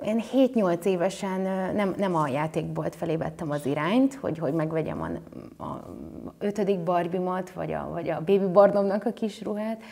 Én 7-8 évesen nem, nem a játékbolt felé vettem az irányt, hogy, hogy megvegyem a, a ötödik barbimat, vagy a, vagy a baby barnomnak a kis ruhát,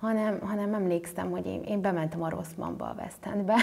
hanem, hanem emlékszem, hogy én, én bementem a Rosszmanba a West Endbe.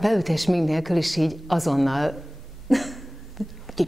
Beütés még nélkül is így azonnal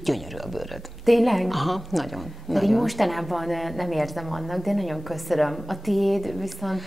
gyönyörű a bőröd. Tényleg? Aha, nagyon. Pedig nagyon. mostanában nem érzem annak, de nagyon köszönöm. A tiéd viszont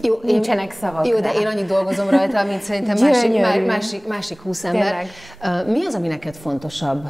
jó, nincsenek szavak. Jó, de én annyit dolgozom rajta, mint szerintem másik, másik, másik húsz ember. Tényleg. Mi az, ami neked fontosabb?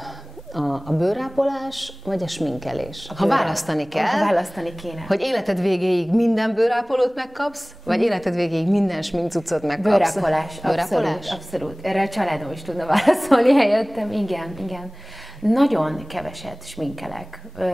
A, a bőrápolás, vagy a sminkelés? A ha választani kell, ha választani kéne. hogy életed végéig minden bőrápolót megkapsz, vagy mm. életed végéig minden sminkcuccot megkapsz? Bőrápolás, bőrápolás? abszolút, abszolút. Erre a családom is tudna válaszolni helyettem, igen, igen. Nagyon keveset sminkelek. Ö,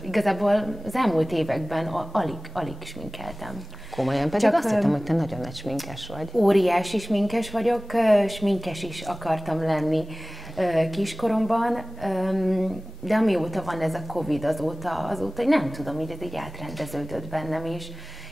igazából az elmúlt években alig, alig sminkeltem. Komolyan, pedig Csak azt hittem, hogy te nagyon nagy sminkes vagy. Óriási sminkes vagyok, sminkes is akartam lenni kiskoromban, de amióta van ez a Covid, azóta, azóta nem tudom, így ez így átrendeződött bennem is,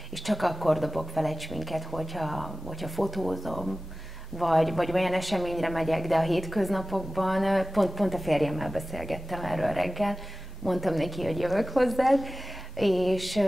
és csak akkor dobok fel egy sminket, hogyha, hogyha fotózom, vagy, vagy olyan eseményre megyek, de a hétköznapokban, pont, pont a férjemmel beszélgettem erről reggel, mondtam neki, hogy jövök hozzád, és,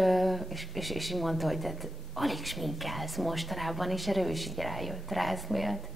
és, és, és így mondta, hogy tehát alig sminkelsz mostanában, és erő is így rájött, rázmélt.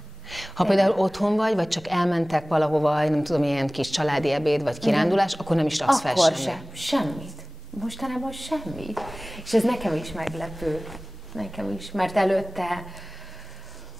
Ha például otthon vagy, vagy csak elmentek valahova, nem tudom, ilyen kis családi ebéd, vagy kirándulás, akkor nem is raksz fel semmit. sem. Semmit. Mostanában semmit. És ez nekem is meglepő. Nekem is. Mert előtte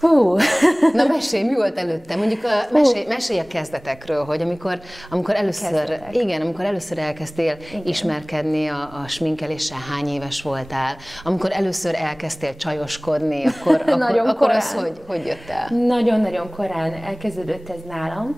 Hú. Na mesélj, mi volt előtte? Mondjuk a, mesélj, mesélj a kezdetekről, hogy amikor, amikor először, Kezdetek. igen, amikor először elkezdtél igen. ismerkedni a, a sminkeléssel, hány éves voltál? Amikor először elkezdtél csajoskodni, akkor, akkor, akkor az hogy, hogy jött el? Nagyon-nagyon korán elkezdődött ez nálam.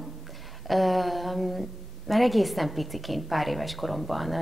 Mert egészen piciként, pár éves koromban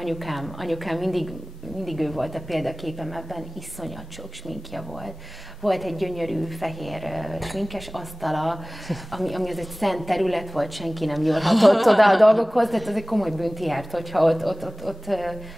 anyukám, anyukám mindig, mindig ő volt a példaképem ebben, iszonyat sok sminkja volt. Volt egy gyönyörű fehér sminkes asztala, ami, ami az egy szent terület volt, senki nem nyúlhatott oda a dolgokhoz, tehát az egy komoly bünti járt, hogyha ott, ott, ott, ott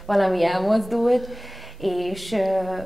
valami elmozdult és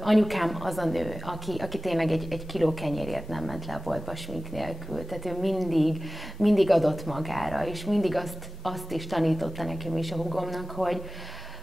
anyukám az a nő, aki, aki tényleg egy, egy kiló kenyérért nem ment le a boltba smink nélkül. Tehát ő mindig, mindig adott magára, és mindig azt, azt is tanította nekem is a hugomnak, hogy,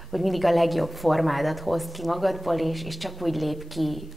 hogy mindig a legjobb formádat hozd ki magadból, és, és csak úgy lép ki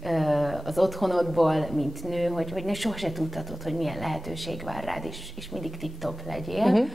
az otthonodból, mint nő, hogy, hogy ne sose tudhatod, hogy milyen lehetőség vár rád, és, és mindig tip-top legyél. Uh-huh.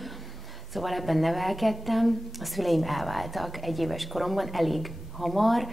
Szóval ebben nevelkedtem, a szüleim elváltak egy éves koromban, elég hamar,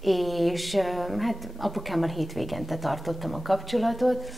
és hát apukámmal hétvégente tartottam a kapcsolatot,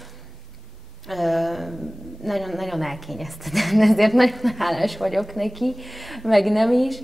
nagyon-nagyon elkényeztetem, ezért nagyon hálás vagyok neki, meg nem is.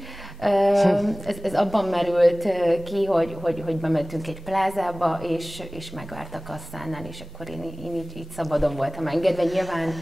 Ez, ez abban merült ki, hogy, hogy, hogy bementünk egy plázába, és, és megvártak asszánál, és akkor én, én így, így szabadon voltam engedve, nyilván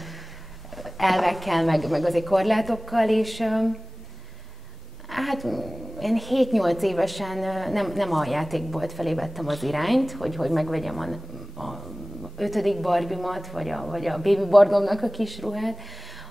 elvekkel, meg, meg azért korlátokkal, és hát én 7-8 évesen nem, nem a játékbolt felé vettem az irányt, hogy, hogy megvegyem a, a ötödik barbimat, vagy a, vagy a baby bardomnak a kis ruhát,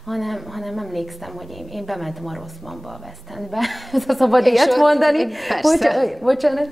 hanem, hanem emlékszem, hogy én, én bementem a Rosszmanba, a West Endbe, a szabad ilyet mondani, bocsánat, bocsánat.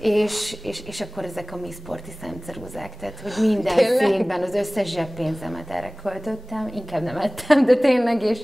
És, és, és akkor ezek a mi sporti szemcerúzák, tehát hogy minden tényleg? székben az összes zseppénzemet erre költöttem, inkább nem ettem, de tényleg, és,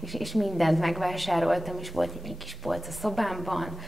és, és mindent megvásároltam, és volt egy kis polc a szobámban,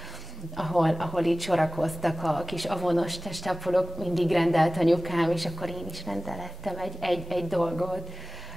ahol, ahol így sorakoztak a kis avonos testápolók, mindig rendelt anyukám, és akkor én is rendelettem egy, egy, egy dolgot.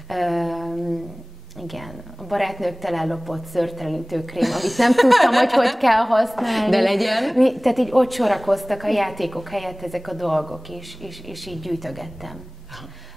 Um, igen, a barátnőktől ellopott szörtelenítő krém, amit nem tudtam, hogy hogy kell használni. De legyen. Mi, tehát így ott sorakoztak a játékok helyett ezek a dolgok, és, és, és így gyűjtögettem.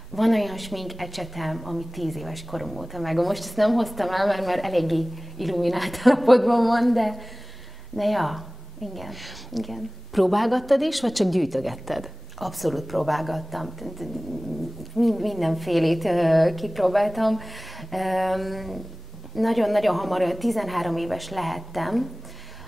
Van olyan smink ecsetem, ami tíz éves korom óta meg. Most ezt nem hoztam el, mert már eléggé illuminált állapotban van, de, de ja, igen, igen. Próbálgattad is, vagy csak gyűjtögetted? Abszolút próbálgattam, mindenfélét kipróbáltam. Nagyon-nagyon hamar, olyan 13 éves lehettem,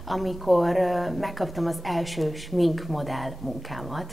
amikor megkaptam az első smink modell munkámat.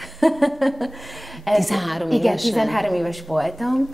Ez, 13 évesen? Igen, 13 éves voltam.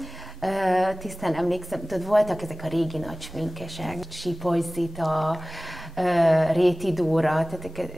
tisztán emlékszem, tudod, voltak ezek a régi nagy sminkesek, Sipos Zita, Réti Dóra, tehát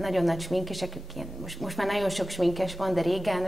nagyon nagy sminkesek, most, most már nagyon sok sminkes van, de régen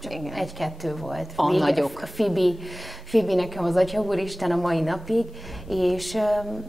csak egy-kettő volt. A Még nagyok. Fibi, Fibi nekem az atya úristen a mai napig, és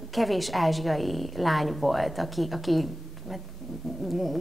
kevés ázsiai lány volt, aki, aki mert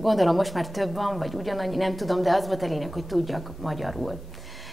gondolom most már több van, vagy ugyanannyi, nem tudom, de az volt a lényeg, hogy tudjak magyarul.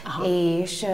Aha. És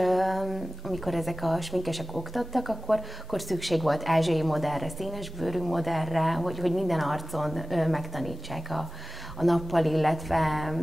amikor ezek a sminkesek oktattak, akkor, akkor szükség volt ázsiai modellre, színes bőrű modellre, hogy, hogy minden arcon megtanítsák a, a nappal, illetve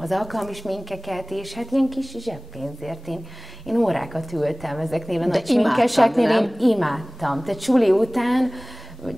az alkalmi sminkeket, és hát ilyen kis zseppénzért. Én, én órákat ültem ezeknél a De nagy sminkeseknél, én imádtam. Tehát csuli után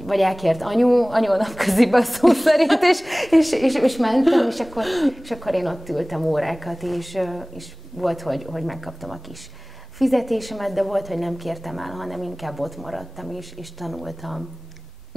vagy, elkért anyu, anyu a napközibe szó szerint, és, és, és, és, mentem, és akkor, és akkor én ott ültem órákat, és, és volt, hogy, hogy megkaptam a kis fizetésemet, de volt, hogy nem kértem el, hanem inkább ott maradtam, és, és tanultam.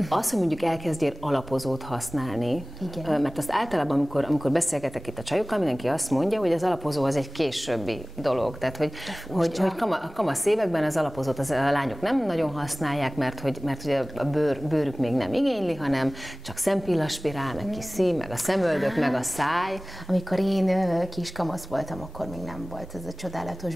Az, hogy mondjuk elkezdjél alapozót használni, Igen. mert azt általában, amikor, amikor beszélgetek itt a csajokkal, mindenki azt mondja, hogy az alapozó az egy későbbi dolog. Tehát, hogy, hogy, hogy kama, a kamasz években az alapozót az, a lányok nem nagyon használják, mert hogy, mert ugye a bőr, bőrük még nem igényli, hanem csak szempillaspirál, meg kis szín, meg a szemöldök, meg a száj. Amikor én kis kamasz voltam, akkor még nem volt ez a csodálatos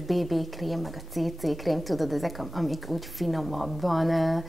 BB krém, meg a CC krém, tudod, ezek, amik úgy finomabban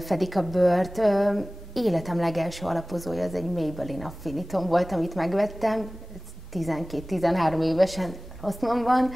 fedik a bőrt. Életem legelső alapozója az egy Maybelline Affiniton volt, amit megvettem, 12-13 évesen rosszman van,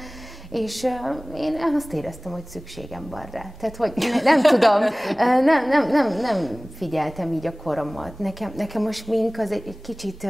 és én azt éreztem, hogy szükségem van rá. Tehát, hogy nem tudom, nem, nem, nem, nem figyeltem így a koromat. Nekem, nekem most mink az egy, egy kicsit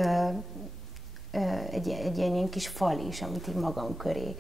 egy, egy ilyen kis fal is, amit így magam köré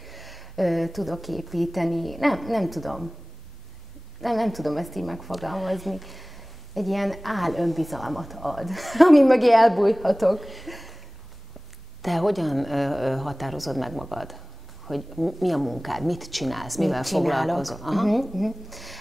tudok építeni. Nem, nem tudom nem, nem tudom ezt így megfogalmazni, egy ilyen áll önbizalmat ad, ami mögé elbújhatok. Te hogyan ö, határozod meg magad? Hogy mi a munkád, mit csinálsz, mivel mit foglalkozol? Uh-huh, uh-huh.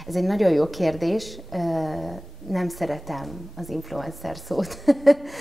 Ez egy nagyon jó kérdés. Nem szeretem az influencer szót.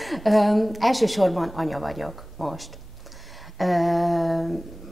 Elsősorban anya vagyok most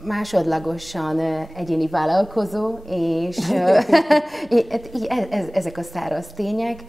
másodlagosan egyéni vállalkozó, és hát ez, ezek a száraz tények.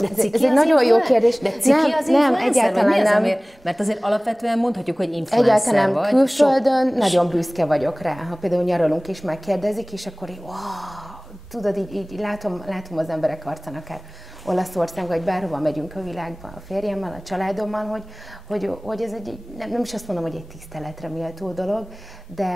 De ez, ez egy nagyon jó kérdés. De ciki nem, az nem, egyáltalán nem. Azért? Mert azért alapvetően mondhatjuk, hogy influencer egyáltalán vagy. Külföldön sok... nagyon büszke vagyok rá. Ha például nyaralunk és megkérdezik, és akkor wow, tudod, így, így látom, látom az emberek arcán akár Olaszország, vagy bárhova megyünk a világban a férjemmel, a családommal, hogy, hogy, hogy ez egy, nem, nem is azt mondom, hogy egy tiszteletre méltó dolog, de,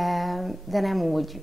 de nem úgy,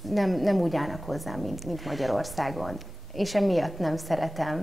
nem, nem úgy állnak hozzá, mint, mint Magyarországon és emiatt nem szeretem.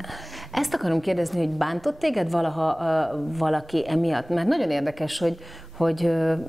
Ezt akarom kérdezni, hogy bántott téged valaha uh, valaki emiatt? Mert nagyon érdekes, hogy, hogy uh,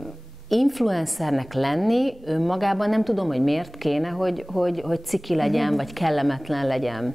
influencernek lenni önmagában nem tudom, hogy miért kéne, hogy, hogy, hogy ciki legyen, mm. vagy kellemetlen legyen.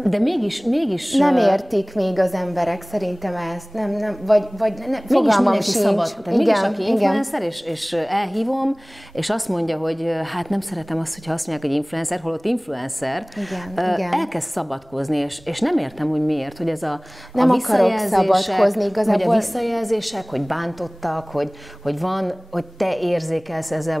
De mégis, mégis... Nem értik még az emberek szerintem ezt, nem, nem, vagy, vagy nem, fogalmam sincs. Szabad. Tehát igen, mégis, aki influencer, és, és elhívom, és azt mondja, hogy hát nem szeretem azt, hogyha azt mondják, hogy influencer, holott influencer, igen, uh, igen. elkezd szabadkozni, és, és nem értem, hogy miért, hogy ez a, nem a visszajelzések, igazából. Hogy a visszajelzések, hogy bántottak, hogy, hogy van, hogy te érzékelsz ezzel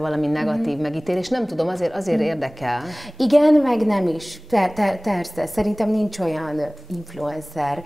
valami negatív mm. megítélés, nem tudom, azért, azért mm. érdekel. Igen, meg nem is. Te, te, te Persze, szerintem nincs olyan influencer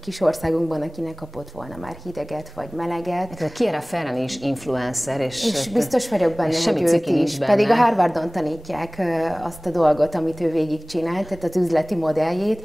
kis országunkban, akinek kapott volna már hideget vagy meleget. Hát, Kiera Ferren is influencer, és, és biztos vagyok benne, hogy őt is. Benne. Pedig a Harvardon tanítják azt a dolgot, amit ő végigcsinált, tehát az üzleti modelljét.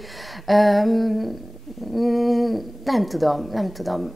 Um, nem tudom, nem tudom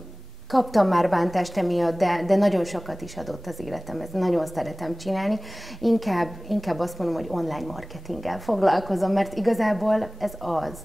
kaptam már bántást emiatt, de, de nagyon sokat is adott az életem, ezt nagyon szeretem csinálni. Inkább, inkább azt mondom, hogy online marketinggel foglalkozom, mert igazából ez az.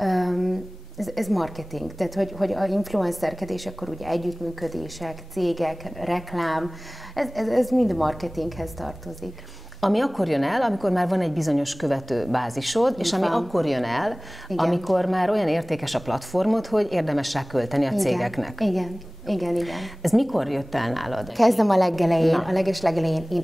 Um, ez, ez marketing, tehát hogy, hogy a influencerkedés, akkor ugye együttműködések, cégek, reklám, ez, ez, ez mind marketinghez tartozik. Ami akkor jön el, amikor már van egy bizonyos követő bázisod, Így és ami van. akkor jön el, igen. amikor már olyan értékes a platformod, hogy érdemes rá költeni a igen. cégeknek. Igen, igen, igen. Ez mikor jött el nálad? Kezdem a legelején, Na. a leges legelején. Én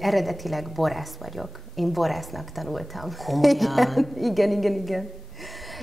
eredetileg borász vagyok. Én borásznak tanultam. Komolyan? igen, igen, igen.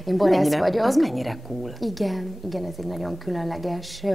Én borász mennyire, vagyok. Az mennyire cool. Igen, igen, ez egy nagyon különleges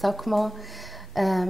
szakma.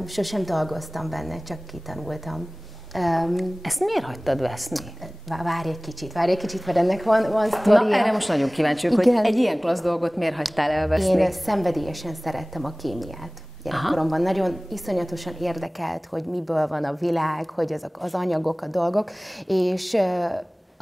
Sosem dolgoztam benne, csak kitanultam. Um, Ezt miért hagytad veszni? Várj egy kicsit, várj egy kicsit, mert ennek van, van sztoria. Na, erre most nagyon kíváncsi vagyok, hogy egy ilyen klassz dolgot miért hagytál elveszni? Én szenvedélyesen szerettem a kémiát. Gyerekkoromban Aha. nagyon iszonyatosan érdekelt, hogy miből van a világ, hogy azok az anyagok, a dolgok, és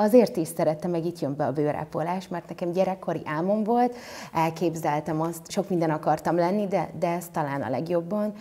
azért is szerettem, meg itt jön be a bőrápolás, mert nekem gyerekkori álmom volt, elképzeltem azt, sok minden akartam lenni, de, de ez talán a legjobban,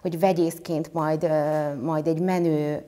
hogy vegyészként majd, majd egy menő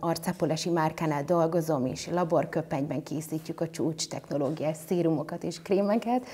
arcápolási márkánál dolgozom, és laborköpenyben készítjük a csúcs technológiás szérumokat és krémeket,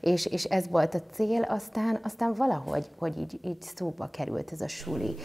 és, és ez volt a cél, aztán, aztán valahogy hogy így, így szóba került ez a suli,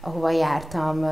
ahova jártam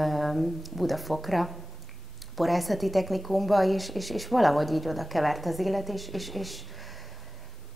Budafokra, borászati technikumba, és, és, és valahogy így oda kevert az élet, és, és, és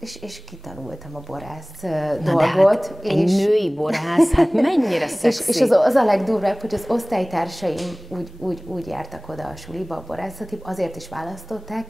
és, és kitanultam a borász Na dolgot. Hát, és, egy női borász, hát mennyire szexi. És, és az, az a legdurvább, hogy az osztálytársaim úgy, úgy, úgy jártak oda a suliba, a borászati, azért is választották,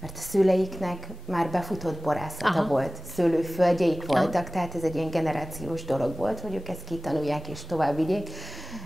mert a szüleiknek már befutott borászata Aha. volt, szőlőföldjeik voltak, Aha. tehát ez egy ilyen generációs dolog volt, hogy ők ezt kitanulják és tovább vigyék.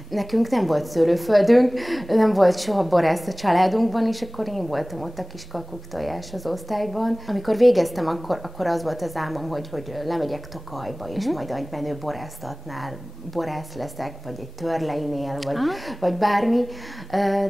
Nekünk nem volt szőlőföldünk, nem volt soha borász a családunkban, és akkor én voltam ott a kis kakuk tojás az osztályban. Amikor végeztem, akkor, akkor az volt az álmom, hogy, hogy lemegyek Tokajba, és uh-huh. majd egy menő borásztatnál borász leszek, vagy egy törleinél, vagy, vagy bármi,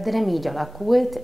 de nem így alakult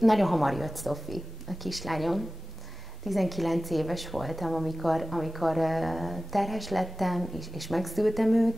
nagyon hamar jött Szofi, a kislányom. 19 éves voltam, amikor, amikor terhes lettem, és, és megszültem őt.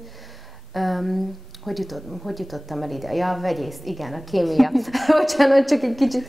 Um, hogy, jutott, hogy jutottam el ide? Ja, a vegyész, igen, a kémia. Bocsánat, csak egy kicsit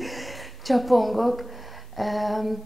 csapongok. Um,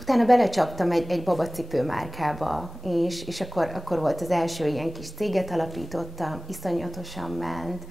utána belecsaptam egy, egy babacipő márkába, és, és akkor, akkor volt az első ilyen kis céget alapítottam, iszonyatosan ment.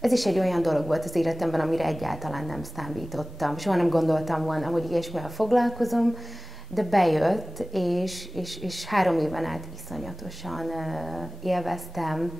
Ez is egy olyan dolog volt az életemben, amire egyáltalán nem számítottam. Soha nem gondoltam volna, hogy ilyesmivel foglalkozom, de bejött, és, és, és három éven át iszonyatosan élveztem.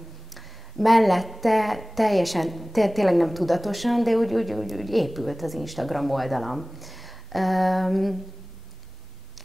Mellette teljesen, tényleg nem tudatosan, de úgy, úgy, úgy, úgy épült az Instagram oldalam. Um,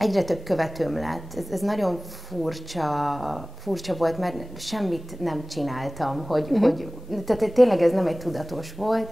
egyre több követőm lett. Ez, ez nagyon furcsa, furcsa volt, mert semmit nem csináltam, hogy, uh-huh. hogy tehát tényleg ez nem egy tudatos volt.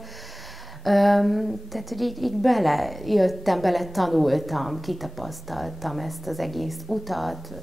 Um, tehát, hogy így, így belejöttem, bele tanultam, kitapasztaltam ezt az egész utat,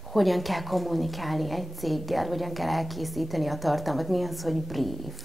hogyan kell kommunikálni egy céggel, hogyan kell elkészíteni a tartalmat, mi az, hogy brief.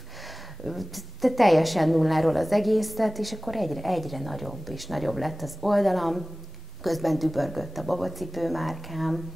Te teljesen nulláról az egészet, és akkor egyre, egyre nagyobb és nagyobb lett az oldalam közben dübörgött a babacipő márkám.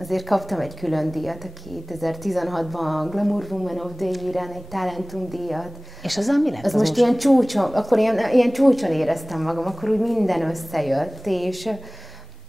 Azért kaptam egy külön díjat a 2016-ban a Glamour Woman of the Year-en, egy Talentum díjat. És az mi lett? Az, az most, most ilyen csúcson, akkor ilyen, ilyen csúcson éreztem magam, akkor úgy minden összejött, és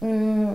mm,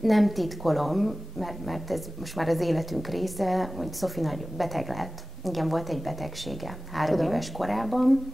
nem titkolom, mert, mert ez most már az életünk része, hogy Szofi nagy beteg lett. Igen, volt egy betegsége három Tudom. éves korában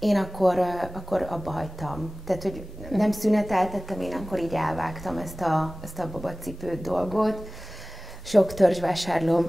én akkor, akkor abba hagytam. Tehát, hogy nem szüneteltettem, én akkor így elvágtam ezt a, ezt a babacipő dolgot. Sok törzsvásárlóm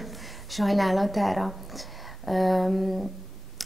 sajnálatára.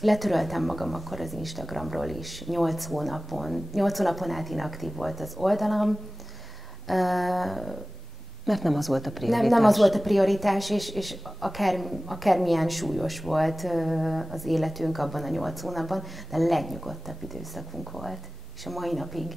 letöröltem magam akkor az Instagramról is, 8 hónapon. 8 hónapon át inaktív volt az oldalam. Mert nem az volt a prioritás. Nem, nem az volt a prioritás, és, és akár, akár milyen súlyos volt az életünk abban a nyolc hónapban, de a legnyugodtabb időszakunk volt. És a mai napig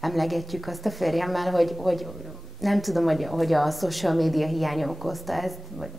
emlegetjük azt a férjemmel, hogy, hogy nem tudom, hogy, hogy a social media hiánya okozta ezt, vagy,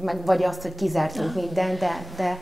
meg, vagy azt, hogy kizártunk mindent, de, de,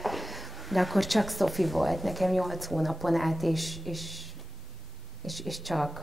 de akkor csak Szofi volt nekem nyolc hónapon át, és, és, és, és csak,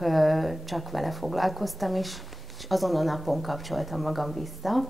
csak vele foglalkoztam, és, és azon a napon kapcsoltam magam vissza,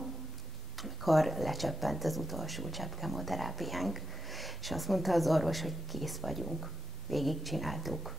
amikor lecsöppent az utolsó csepp kemoterápiánk, és azt mondta az orvos, hogy kész vagyunk, végigcsináltuk.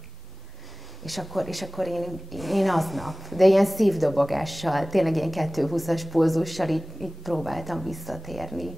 És akkor, és akkor én, én aznap, de ilyen szívdobogással, tényleg ilyen 220-as pulzussal így, így próbáltam visszatérni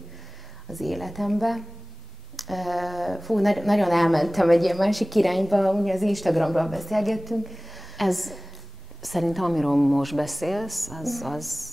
az életembe. Fú, nagyon elmentem egy ilyen másik irányba, ugye az Instagramról beszélgettünk. Ez Szerintem, amiről most beszélsz, az, mhm. az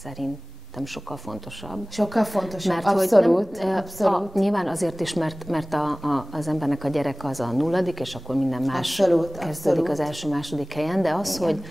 szerintem sokkal fontosabb. Sokkal fontosabb, mert abszolút. Hogy nem, abszolút. A, nyilván azért is, mert, mert a, a, az embernek a gyerek az a nulladik, és akkor minden más abszolút, kezdődik abszolút. az első-második helyen, de az, hogy,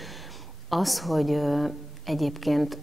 az, hogy egyébként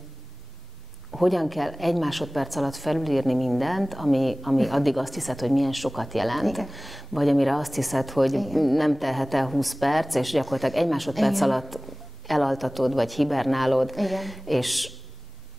hogyan kell egy másodperc alatt felülírni mindent, ami, ami addig azt hiszed, hogy milyen sokat jelent, Igen. vagy amire azt hiszed, hogy Igen. nem telhet el 20 perc, és gyakorlatilag egy másodperc Igen. alatt elaltatod, vagy hibernálod, Igen. és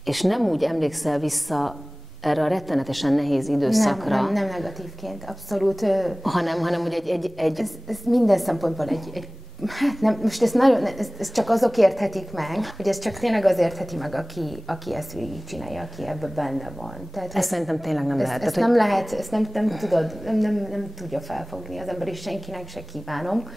és nem úgy emlékszel vissza erre a rettenetesen nehéz időszakra. Nem, nem, nem negatívként, abszolút. Hanem, hanem hogy egy... egy, egy... Ez, ez minden szempontból egy, egy Hát nem, most ezt, nagyon, ezt, ezt csak azok érthetik meg, hogy ez csak tényleg az értheti meg, aki, aki ezt csinálja, aki ebben benne van. Tehát, ezt szerintem tényleg nem ezt, lehet. Ezt Tehát, nem hogy... lehet, ezt nem, nem tudod, nem, nem, nem tudja felfogni az ember, és senkinek se kívánom,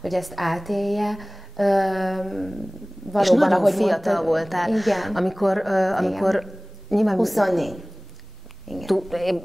hogy ezt átélje. Üm, valóban, és ahogy fiatal mondtad, voltál, igen, amikor, uh, amikor igen. nyilván... 24. Igen.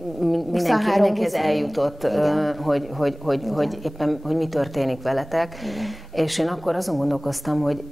mindenki, mindenkihez eljutott, Igen. hogy, hogy, hogy, Igen. hogy éppen hogy mi történik veletek. Igen. És én akkor azon gondolkoztam, hogy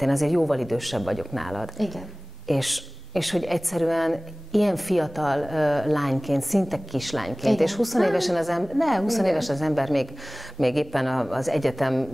én azért jóval idősebb vagyok nálad. Igen. És és hogy egyszerűen ilyen fiatal uh, lányként, szinte kislányként, Igen. és 20 évesen az ember, ne, 20 Igen. éves az ember még, még éppen az egyetem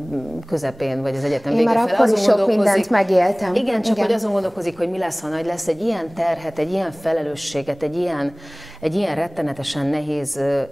közepén, vagy az egyetem végén már akkor is sok mindent megéltem. Igen, csak Igen. hogy azon gondolkozik, hogy mi lesz, ha nagy lesz, egy ilyen terhet, egy ilyen felelősséget, egy ilyen, egy ilyen rettenetesen nehéz uh,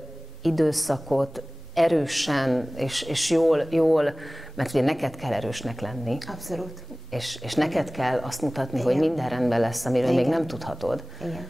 időszakot erősen és, és jól, jól, mert ugye neked kell erősnek lenni. Abszolút és, és neked kell azt mutatni, Igen. hogy minden rendben lesz, amiről Igen. még nem tudhatod. Igen.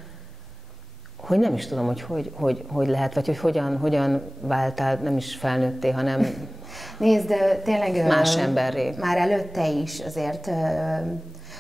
Hogy nem is tudom, hogy hogy, hogy, hogy lehet, vagy hogy hogyan, hogyan váltál, nem is felnőttél, hanem Nézd, tényleg más emberré. Már előtte is azért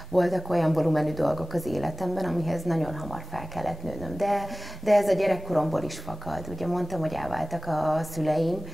voltak olyan volumenű dolgok az életemben, amihez nagyon hamar fel kellett nőnöm. De, de ez a gyerekkoromból is fakad. Ugye mondtam, hogy elváltak a szüleim,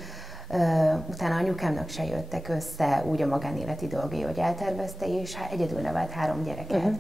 utána anyukámnak se jöttek össze úgy a magánéleti dolgai, hogy eltervezte, és egyedül nevelt három gyereket. Uh-huh.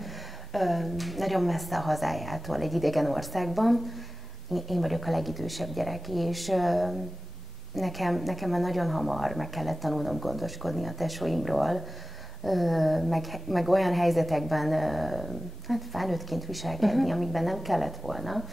Nagyon messze a hazájától, egy idegen országban. Én vagyok a legidősebb gyerek, és nekem, nekem már nagyon hamar meg kellett tanulnom gondoskodni a tesóimról, meg, meg olyan helyzetekben hát felnőttként viselkedni, uh-huh. amikben nem kellett volna,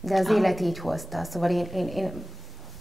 de az ah. élet így hozta. Szóval én, én, én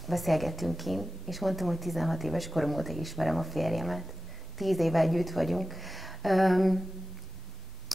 beszélgettünk ki, és mondtam, hogy 16 éves korom óta ismerem a férjemet. 10 éve együtt vagyunk. Um,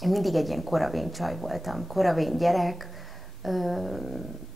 én mindig egy ilyen koravén csaj voltam, koravén gyerek, um,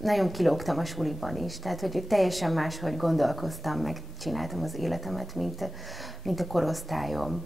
nagyon kilógtam a suliban is, tehát hogy teljesen máshogy gondolkoztam, meg csináltam az életemet, mint, mint a korosztályom.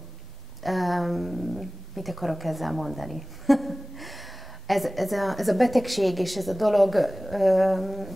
Um, mit akarok ezzel mondani? ez, ez, a, ez a betegség és ez a dolog um,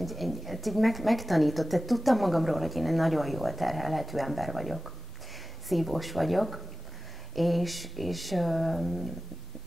egy, egy, egy meg, megtanított, tehát tudtam magamról, hogy én egy nagyon jól terhelhető ember vagyok, szívós vagyok, és, és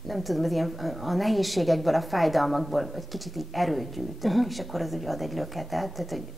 nem tudom, az ilyen, a nehézségekből, a fájdalmakból egy kicsit így erőt gyűjtök, uh-huh. és akkor az úgy ad egy löketet, tehát hogy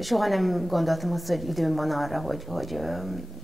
soha nem gondoltam azt, hogy időm van arra, hogy, hogy,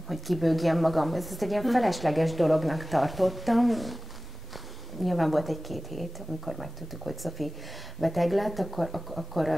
hogy kibőgjem magam. Ez, ez egy ilyen felesleges dolognak tartottam, nyilván volt egy-két hét, amikor megtudtuk, hogy Szofi beteg lett, akkor, ak- akkor,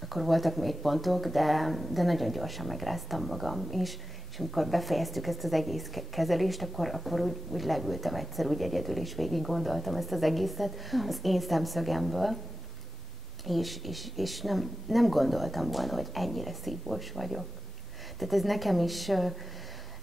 akkor voltak még pontok, de, de nagyon gyorsan megráztam magam is. És amikor befejeztük ezt az egész kezelést, akkor, akkor úgy, úgy legültem egyszer úgy egyedül, és végig gondoltam ezt az egészet az én szemszögemből. És, és, és nem, nem gondoltam volna, hogy ennyire szívós vagyok. Tehát ez nekem is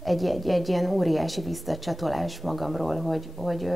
egy, egy, egy ilyen óriási visszacsatolás magamról, hogy, hogy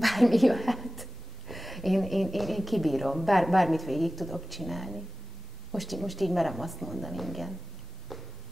bármi jöhet. Én, én, én, én kibírom, bár, bármit végig tudok csinálni. Most, most így merem azt mondani, igen.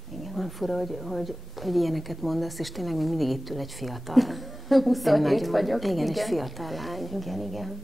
igen. Olyan fura, hogy, hogy, hogy ilyeneket mondasz, és tényleg még mindig itt ül egy fiatal. 27 nagyon, vagyok. Igen, igen, egy fiatal lány. Igen, igen.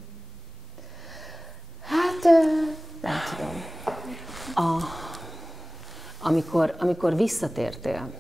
Hát, nem tudom. A, amikor, amikor visszatértél,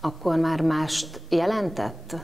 akkor már mást jelentett?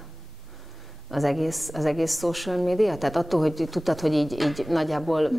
Az egész, az egész social media? Tehát attól, hogy tudtad, hogy így, így nagyjából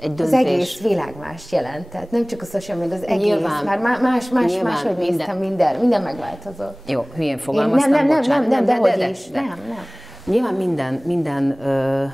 egy döntés... Az egész világ más jelent, tehát nem csak a social media, az egész, Nyilván. már más, más, Nyilván, más, hogy minden, néztem, minden, minden megváltozott. Jó, hülyén fogalmaztam, nem, nem, nem, nem, nem, de, de, de, de, de, nem, nem. Nyilván minden, minden ö,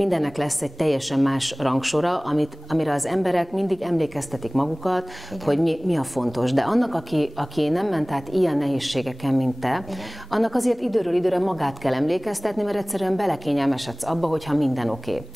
mindennek lesz egy teljesen más rangsora, amit, amire az emberek mindig emlékeztetik magukat, Igen. hogy mi, mi a fontos. De annak, aki, aki nem ment át ilyen nehézségeken, mint te, Igen. annak azért időről időre magát kell emlékeztetni, mert egyszerűen belekényelmesedsz abba, hogyha minden oké. Okay.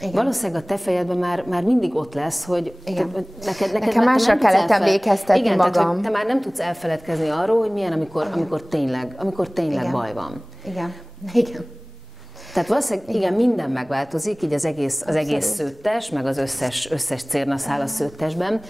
Igen. Valószínűleg a te fejedben már, már mindig ott lesz, hogy Igen. Te, neked, neked Nekem másra kellett emlékeztetni Igen, magam. Tehát, te már nem tudsz elfeledkezni arról, hogy milyen, amikor, amikor tényleg, amikor tényleg Igen. baj van. Igen. Igen. Tehát valószínűleg igen, minden megváltozik, így az egész, az egész szőttes, meg az összes, összes cérnaszál a szőttesben,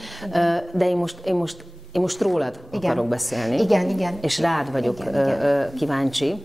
de én most, én most én most rólad igen. akarok beszélni. Igen, igen. És rád vagyok igen, igen. kíváncsi.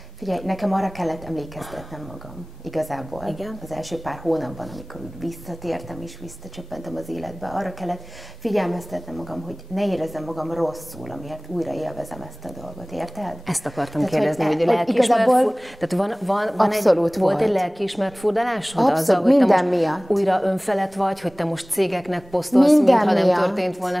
Figyelj, nekem arra kellett emlékeztetnem magam, igazából. Igen? Az első pár hónapban, amikor úgy visszatértem és visszacsöppentem az életbe, arra kellett figyelmeztetnem magam, hogy ne érezzem magam rosszul, amiért újra élvezem ezt a dolgot, érted? Ezt akartam Tehát, kérdezni, hogy, hogy lelkiismert igazából Tehát van, van, van egy, volt. volt egy lelkiismert furdalásod? Abszolút, azzal, hogy minden te most miatt. újra önfelett vagy, hogy te most cégeknek posztolsz, mintha nem történt volna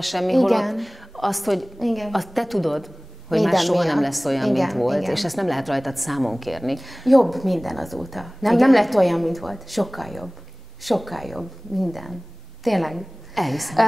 semmi, Igen. holott azt, hogy Igen. azt te tudod, hogy minden már soha miatt. nem lesz olyan, igen, mint volt, igen. és ezt nem lehet rajtad számon kérni. Jobb minden azóta. Nem, nem lett olyan, mint volt. Sokkal jobb. Sokkal jobb. Minden. Tényleg. Elhiszem.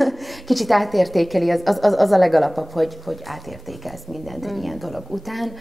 Kicsit átértékeli, az, az, az a legalapabb, hogy, hogy átértékelsz mindent egy mm. ilyen dolog után.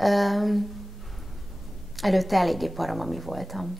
Um, előtte eléggé paramami voltam.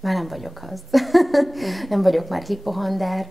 Már nem vagyok az. mm. nem vagyok már hipohander.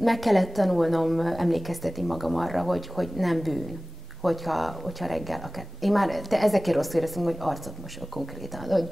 Meg kellett tanulnom emlékeztetni magam arra, hogy, hogy nem bűn hogyha, hogyha reggel akár... Én már te ezekért rosszul éreztem, hogy arcot mosok konkrétan, hogy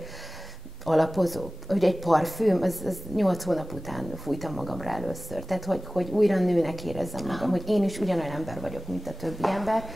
alapozó, hogy egy parfüm, az, az 8 hónap után fújtam magamra először. Tehát, hogy, hogy újra nőnek érezzem magam, hogy én is ugyanolyan ember vagyok, mint a többi ember.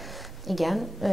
Igen, ö,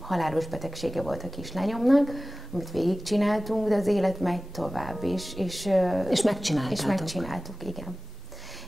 halálos betegsége volt a kislányomnak, amit végigcsináltunk, de az élet megy tovább, és, és, és megcsináltuk. És megcsináltuk, igen.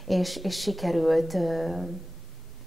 És, és sikerült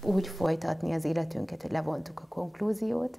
úgy folytatni az életünket, hogy levontuk a konklúziót,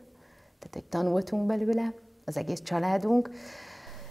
tehát hogy tanultunk belőle, az egész családunk,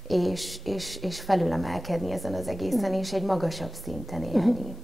és, és, és felülemelkedni ezen az egészen, és egy magasabb szinten élni. Uh-huh.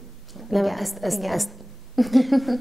Nem, igen, ezt, ezt, igen. ezt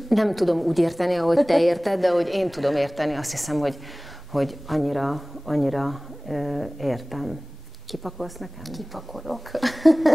nem tudom úgy érteni, ahogy te érted, de hogy én tudom érteni, azt hiszem, hogy, hogy annyira, annyira ö, értem. Kipakolsz nekem? Kipakolok.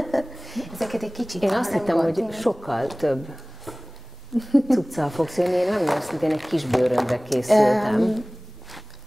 Ezeket egy kicsit Én azt hittem, hogy sokkal több cuccal fogsz jönni. Én nem őszintén egy kis bőröndre készültem. Um,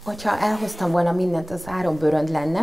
hogyha elhoztam volna mindent, az három bőrönd lenne.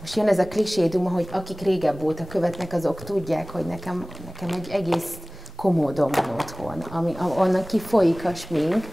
Most jön ez a kliséduma, hogy akik régebb óta követnek, azok tudják, hogy nekem, nekem egy egész komódom van otthon, ami, onnan kifolyik a smink,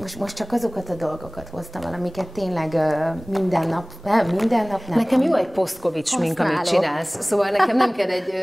most, most csak azokat a dolgokat hoztam el, amiket tényleg minden nap, nem, minden nap nem. Nekem jó egy post-covid smink, amit csinálsz, szóval nekem nem kell egy,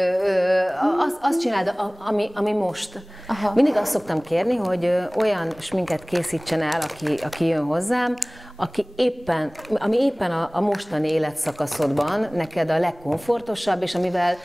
azt, azt csináld, ami, ami most. Aha. Mindig azt szoktam kérni, hogy olyan sminket készítsen el, aki, aki jön hozzám, aki éppen, ami éppen a, a mostani életszakaszodban neked a legkomfortosabb, és amivel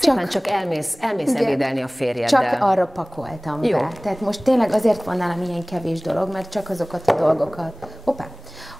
Szépen csak, csak elmész, elmész igen, ebédelni a férjeddel. Csak arra pakoltam Jó. be. Tehát most tényleg azért van nálam ilyen kevés dolog, mert csak azokat a dolgokat, hoppá,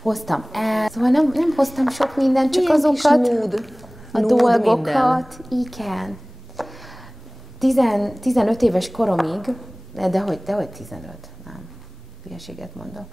hoztam el. Szóval nem, nem hoztam sok mindent, csak Milyen azokat, mood. a mood dolgokat. Minden. Igen. Tizen, 15 éves koromig, de hogy, de hogy 15, nem, hülyeséget mondok.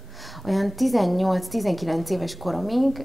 Olyan 18-19 éves koromig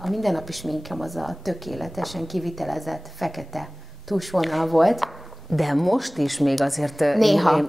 a mindennapi sminkem az a tökéletesen kivitelezett fekete tusvonal volt. De most is még azért... Néha. Én,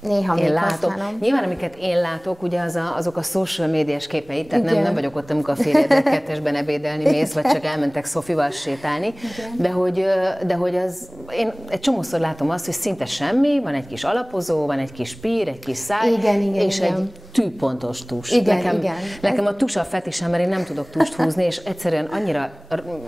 Néha én látom. Használom. Nyilván, amiket én látok, ugye az a, azok a social médiás képeit, tehát nem, nem vagyok ott, amikor a férjedek kettesben ebédelni mész, vagy csak elmentek Szofival sétálni, de hogy, de hogy az, én egy csomószor látom azt, hogy szinte semmi, van egy kis alapozó, van egy kis pír, egy kis száj, igen, igen, és igen. egy tűpontos tus. Igen, nekem, igen. nekem a tus a fetisem, mert én nem tudok tust húzni, és egyszerűen annyira,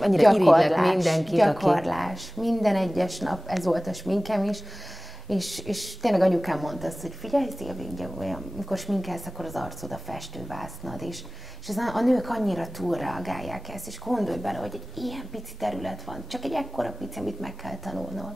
annyira irigylek mindenkit, gyakorlás. Aki... Minden egyes nap ez volt a sminkem is és, és tényleg anyukám mondta azt, hogy figyelj, Szilvi, olyan, amikor sminkelsz, akkor az arcod a festővásznad, és, és az a, a nők annyira túlreagálják ezt, és gondolj bele, hogy egy ilyen pici terület van, csak egy ekkora pici, amit meg kell tanulnod.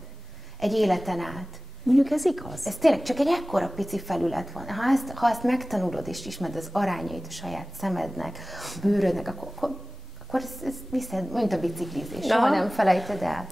Egy életen át. Mondjuk ez igaz. Ez tényleg csak egy ekkora pici felület van. Ha ezt, ha ezt megtanulod, és ismered az arányait a saját szemednek, a bőrödnek, akkor, akkor, akkor ez, ez viszed, mint a biciklizés, soha nem felejted el.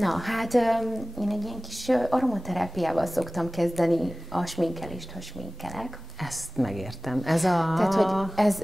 Na, hát én egy ilyen kis aromaterápiával szoktam kezdeni a sminkelést, ha sminkelek. Ezt megértem. Ez a... Tehát, hogy ez,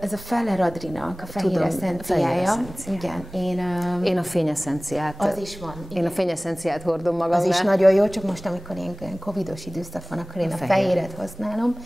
ez a Feller Adrinak a fehér Tudom, eszenciája. Igen, én... Én a fényeszenciát. Az is van. Igen. Én a fényeszenciát hordom magammal. Az is nagyon jó, csak most, amikor én covidos időszak van, akkor én a, a fehéret használom.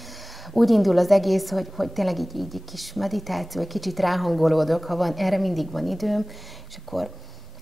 úgy indul az egész, hogy, hogy tényleg így, így egy kis meditáció, egy kicsit ráhangolódok, ha van, erre mindig van időm, és akkor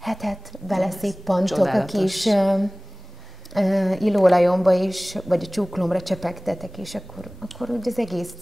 hetet vele szippantok a kis uh, illóolajomba is, vagy a csúklomra csepegtetek, és akkor, akkor úgy az egész,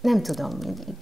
nem tudom, így, így,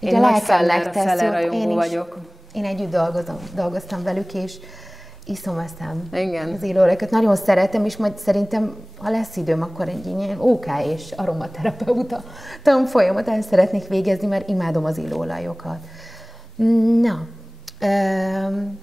így Én a nagy feller, én is, vagyok. Én együtt dolgozom, dolgoztam velük, és iszom eszem Igen. az illóolajokat. Nagyon szeretem, és majd szerintem, ha lesz időm, akkor egy ilyen OK és aromaterapeuta tanfolyamat el szeretnék végezni, mert imádom az illóolajokat. Na,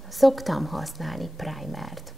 szoktam használni primert.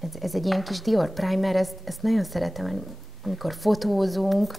Ez, ez egy ilyen kis Dior primer, ezt, ezt nagyon szeretem, amikor fotózunk,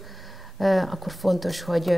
akkor fontos, hogy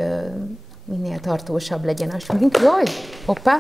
minél tartósabb legyen a smink. Jaj, hoppá,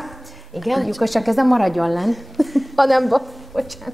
igen, lyukas, ezen maradjon len, ha nem, bocsánat.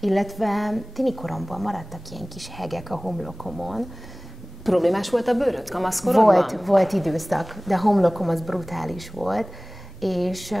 Illetve tini koromban maradtak ilyen kis hegek a homlokomon. Problémás volt a bőröd kamaszkorodban? Volt, volt időszak, de a homlokom az brutális volt, és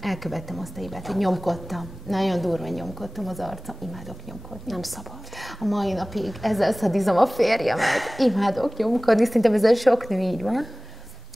elkövettem azt a hibát, hogy nyomkodtam. Nagyon durva nyomkodtam az arcom. Imádok nyomkodni. Nem szabad. A mai napig ezzel szadizom a férjemet. Imádok nyomkodni, szerintem ezzel sok nő így van.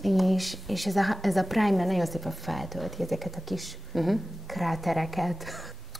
És, és ez, a, ez a primer nagyon szépen feltölti ezeket a kis uh-huh. krátereket.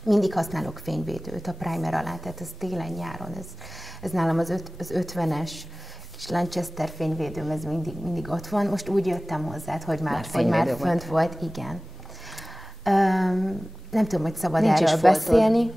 Mindig használok fényvédőt a primer alá, tehát ez télen-nyáron, ez, ez nálam az, öt, az 50-es kis Lanchester fényvédőm, ez mindig, mindig ott van. Most úgy jöttem hozzád, hogy már, már, hogy már fönt volt, igen. Um, nem tudom, hogy szabad Nincs erről beszélni.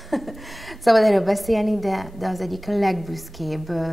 szabad erről beszélni, de, de az egyik legbüszkébb uh,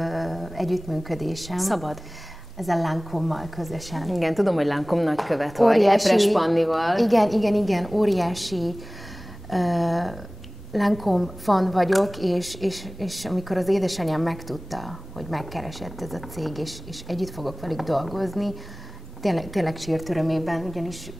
együttműködésem. Szabad. Ez a Lánkommal közösen. Igen, tudom, hogy Lánkom nagykövet óriási, vagy, Pannival. Igen, igen, igen, óriási uh, Lánkom fan vagyok, és, és, és amikor az édesanyám megtudta, hogy megkeresett ez a cég, és, és együtt fogok velük dolgozni, tényleg, tényleg sírt örömében, ugyanis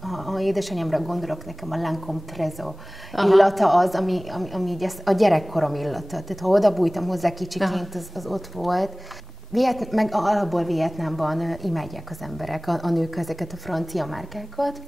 ha, ha édesanyámra gondolok, nekem a Lancome Trezo Aha. illata az, ami, ami, ami ezt, a gyerekkorom illata. Tehát ha oda bújtam hozzá kicsiként, az, az ott volt. Viet, meg alapból Vietnámban imádják az emberek, a, a nők ezeket a francia márkákat.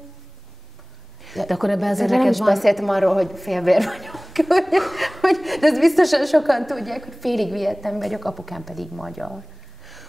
De akkor ebben azért neked nem is van... beszéltem arról, hogy félvér vagyok. hogy, hogy, de ezt biztosan sokan tudják, hogy félig vietem vagyok, apukám pedig magyar.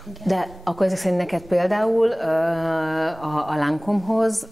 Igen. De akkor ezek szerint neked például a, a Lankomhoz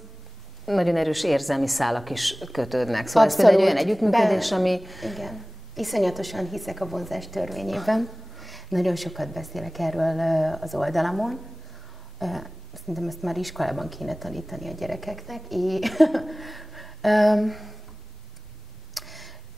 nagyon erős érzelmi szálak is kötődnek. Szóval Abszolút. ez például egy olyan együttműködés, Be, ami... Igen. Iszonyatosan hiszek a vonzás törvényében. Nagyon sokat beszélek erről az oldalamon. Szerintem ezt már iskolában kéne tanítani a gyerekeknek. É,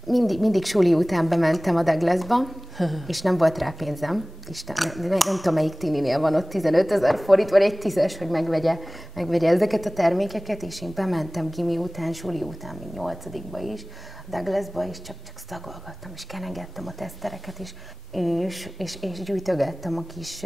mindig, mindig suli után bementem a Douglasba, és nem volt rá pénzem. Isten, nem, nem tudom, melyik tininél van ott 15 ezer forint, vagy egy tízes, hogy megvegye, megvegye ezeket a termékeket, és én bementem gimi után, suli után, még nyolcadikba is, Douglasba, és csak, csak szagolgattam, és kenegettem a tesztereket, és, és, és, és gyűjtögettem a kis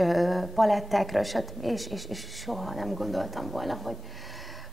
palettákra, és, és, és, és soha nem gondoltam volna, hogy,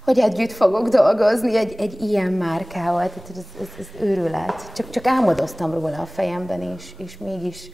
hogy együtt fogok dolgozni egy, egy ilyen márkával, tehát ez, ez, ez őrület. Csak, csak álmodoztam róla a fejemben, és, és mégis,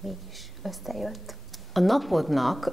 mégis összejött. A napodnak,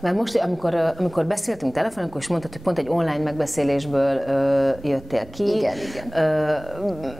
mert most, amikor, amikor beszéltünk telefonon, akkor is mondtad, hogy pont egy online megbeszélésből jöttél ki. Igen, igen.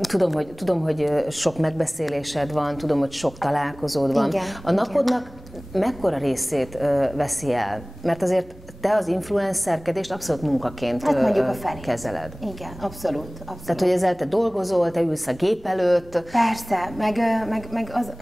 Tudom, hogy, tudom, hogy sok megbeszélésed van, tudom, hogy sok találkozód van. Igen, a napodnak igen. mekkora részét veszi el? Mert azért te az influencerkedést abszolút munkaként hát mondjuk a felé. kezeled. Igen, abszolút, abszolút. Tehát, hogy ezzel te dolgozol, te ülsz a gép előtt. Persze, meg, meg, meg az,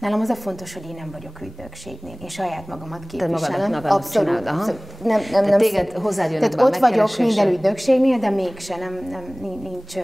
Nálam az a fontos, hogy én nem vagyok ügynökségnél, én saját magamat képviselem. Te abszolút. Csinálod, aha. Nem, nem, nem, téged hozzád Tehát ott vagyok minden ügynökségnél, de mégse, nem, nem, nincs,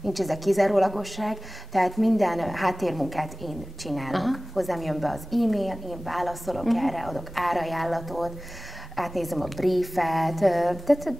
nincs ez a kizárólagosság. Tehát minden háttérmunkát én csinálok. Aha. Hozzám jön be az e-mail, én válaszolok uh-huh. erre, adok árajánlatot, átnézem a briefet, tehát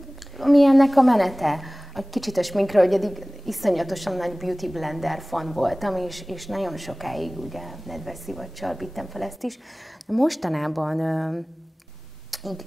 mi ennek a menete. Egy kicsit a sminkről, hogy eddig iszonyatosan nagy beauty blender fan voltam, és, és nagyon sokáig ugye nedves szivacsal bittem fel ezt is. Mostanában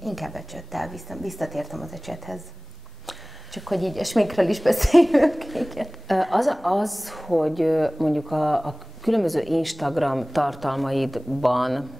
inkább ecsettel visszatértem az ecsethez. Csak hogy így a sminkről is beszéljünk. Igen. Az, az, hogy mondjuk a, a különböző Instagram tartalmaidban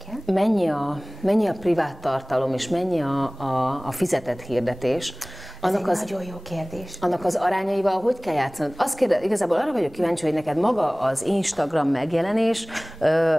igen. Mennyi a, mennyi a privát tartalom, és mennyi a, a, a fizetett hirdetés? Annak Ez az, nagyon jó kérdés. Annak az arányaival hogy kell játszanod? Azt kérdez, igazából arra vagyok kíváncsi, hogy neked maga az Instagram megjelenés ö,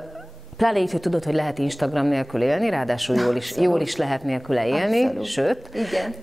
Pláne így, hogy tudod, hogy lehet Instagram nélkül élni, ráadásul jól is, jól is lehet nélküle élni, Abszolút. sőt. Igen.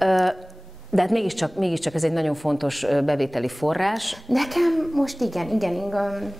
De hát mégiscsak, mégiscsak ez egy nagyon fontos bevételi forrás. Nekem most igen, igen, igen.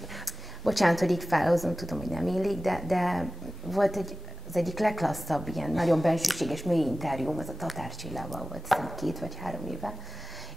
Bocsánat, hogy így felhozom, tudom, hogy nem illik, de, de volt egy, az egyik legklasszabb ilyen nagyon bensőséges mély interjúm, az a Tatár Csillával volt, szerintem két vagy három éve.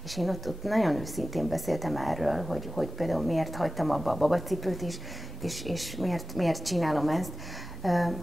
És én ott, ott nagyon őszintén beszéltem erről, hogy, hogy például miért hagytam abba a babacipőt is, és, és miért, miért csinálom ezt.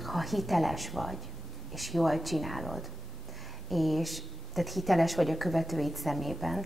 Ha hiteles vagy, és jól csinálod, és tehát hiteles vagy a követőid szemében,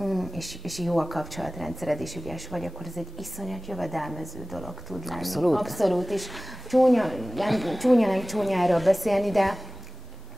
mm, és, és jó a kapcsolatrendszered, és ügyes vagy, akkor ez egy iszonyat jövedelmező dolog tud lenni. Abszolút. Abszolút, és csúnya, nem, csúnya nem csúnyáról beszélni, de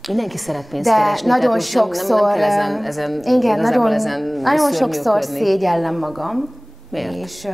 Mindenki szeret pénzt de keresni, nagyon sokszor, nem, nem ezen, ezen, igen, nagyon, ezen nagyon sokszor szégyellem magam, Miért? és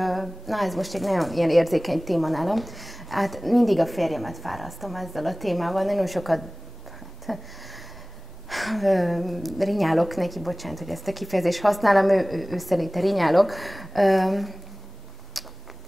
na ez most egy nagyon ilyen érzékeny téma nálam. Hát mindig a férjemet fárasztom ezzel a témával, nagyon sokat hát, rinyálok neki, bocsánat, hogy ezt a kifejezést használom, ő, ő, ő szerinte rinyálok,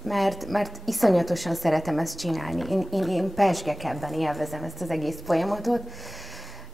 mert, mert iszonyatosan szeretem ezt csinálni. Én, én, én pesgek ebben, élvezem ezt az egész folyamatot,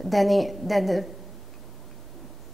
de, de, de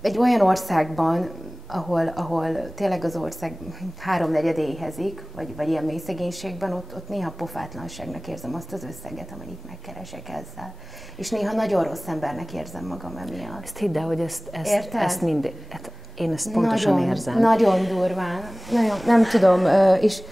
egy olyan országban, ahol, ahol tényleg az ország háromnegyed éhezik, vagy, vagy ilyen mély szegénységben, ott, ott néha pofátlanságnak érzem azt az összeget, amennyit megkeresek ezzel. És néha nagyon rossz embernek érzem magam emiatt. Ezt hidd el, hogy ezt, ezt, ezt mind, hát én ezt pontosan nagyon, érzem. Nagyon durván. Nagyon, nem tudom, és,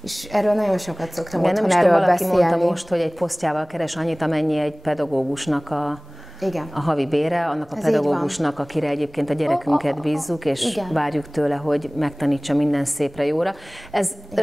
és erről nagyon sokat szoktam Igen, otthon nem erről valaki beszélni. mondta most, hogy egy posztjával keres annyit, amennyi egy pedagógusnak a igen. a havi bére, annak a Ez pedagógusnak, akire egyébként a gyerekünket bízzuk, és Igen. várjuk tőle, hogy megtanítsa minden szépre jóra. Ez, ö,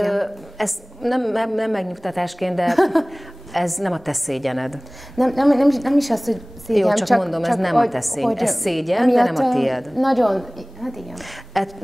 ez nem, nem, nem megnyugtatásként, de ez nem a te szégyened. Nem, nem, nem, nem is az, hogy szégyen. Jó, csak, csak mondom, csak, ez nem hogy, a te szégyen. Ez szégyen, de nem a tiéd. Nagyon, hát igen. Et,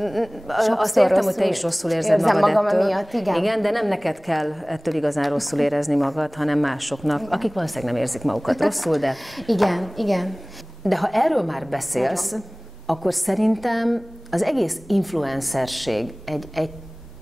azt értem, hogy te is rosszul érzed magad magam ettől. Emiatt, igen. igen, de nem neked kell ettől igazán rosszul érezni magad, hanem másoknak, igen. akik valószínűleg nem érzik magukat rosszul, de... Igen, igen. De ha erről már beszélsz, Nagyon. akkor szerintem az egész influencerség egy, egy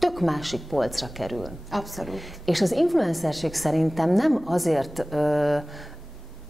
tök másik polcra kerül. Abszolút. És az influencerség szerintem nem azért, ö,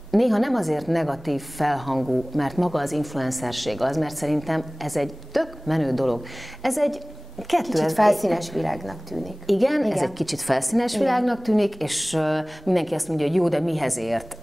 néha nem azért negatív felhangú, mert maga az influencerség az, mert szerintem ez egy tök menő dolog. Ez egy Kettő, kicsit felszínes világnak tűnik. Igen, igen, ez egy kicsit felszínes igen. világnak tűnik, és mindenki azt mondja, hogy jó, de mihez ért?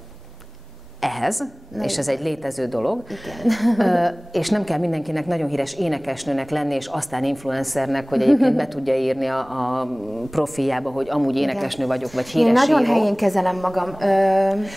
Ehhez, Na, és ez egy létező dolog, Igen. és nem kell mindenkinek nagyon híres énekesnőnek lenni, és aztán influencernek, hogy egyébként be tudja írni a, a profiába, hogy amúgy énekesnő vagyok, vagy híres Én nagyon író. helyén kezelem magam. Ö,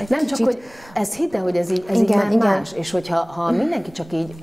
nem kicsit... csak, hogy ez hidd hogy ez így, ez igen, így igen. más, és hogyha ha mindenki csak így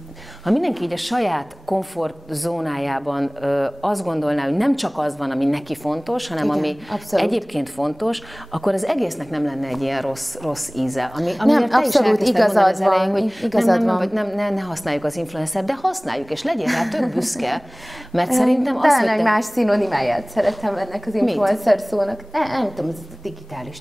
ha mindenki így a saját komfortzónájában ö, azt gondolná, hogy nem csak az van, ami neki fontos, hanem Igen, ami abszolút. egyébként fontos, akkor az egésznek nem lenne egy ilyen rossz, rossz íze. Ami, ami nem, abszolút igazad az elején, van. Hogy igazad nem, nem, van. Vagy nem, ne, ne használjuk az influencer, de használjuk, és legyél rá tök büszke, mert szerintem az, hogy te... más szinonimáját szeretem ennek az influencer Mit? szónak. Nem, nem tudom, ez a digitális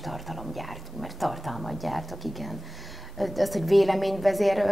tartalomgyártó, mert tartalmat gyártok, igen. Az, hogy véleményvezér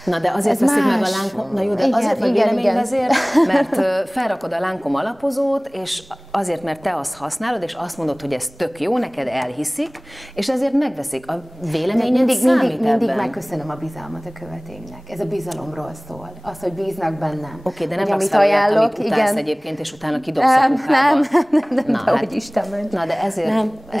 Na de azért veszik meg a lánkom, na jó, de igen, azért vagy véleményvezér, mert felrakod a lánkom alapozót, és azért, mert te azt használod, és azt mondod, hogy ez tök jó, neked elhiszik, és ezért megveszik. A véleményed mindig, számít mindig, ebben. mindig megköszönöm a bizalmat a követénynek. Ez a bizalomról szól. Az, hogy bíznak bennem. Oké, okay, de nem amit ajánlok, amit igen. egyébként, és utána kidobsz nem, a nem, nem, nem, nem, na, hát, Isten ment. Na, de ezért... Nem, ez,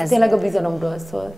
ez tényleg a bizalomról szól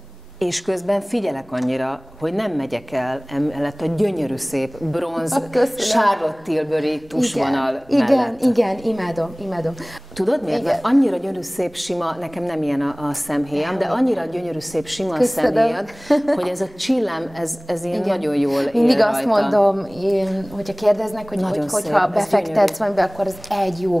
és közben figyelek annyira, hogy nem megyek el emellett a gyönyörű szép bronz Charlotte Tilbury tusvonal igen, mellett. Igen, igen, imádom, imádom. Tudod miért? Igen. Mert annyira gyönyörű szép sima, nekem nem ilyen a, a szemhéjam, de annyira gyönyörű szép sima Köszönöm. a szemhéjad, hogy ez a csillám, ez, ez ilyen Igen. nagyon jól Mindig él azt rajta. mondom, én, hogyha kérdeznek, hogy, nagyon hogy hogyha befektetsz valamibe, akkor az egy jó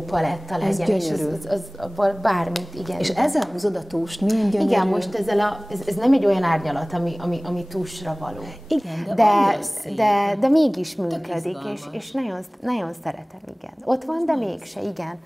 paletta legyen. Ez gyönyörű. És az, az, az, bármit, igen. És ezzel húzod a túst, milyen gyönyörű. Igen, most ezzel a, ez, ez nem egy olyan árnyalat, ami, ami, ami túsra való. Igen, de, de, de, de mégis működik, és, és nagyon, nagyon szeretem, igen. Ott van, de mégse, igen.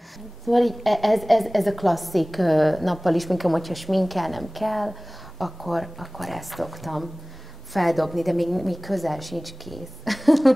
Szóval így e, ez, ez, ez a klasszik nappal minkem, hogyha sminkelnem kell, akkor, akkor ezt szoktam feldobni, de még, még közel sincs kész.